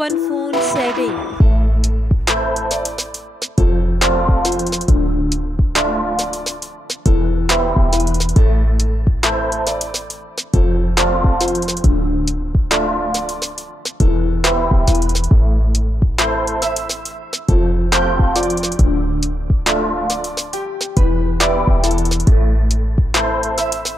Open phone setting.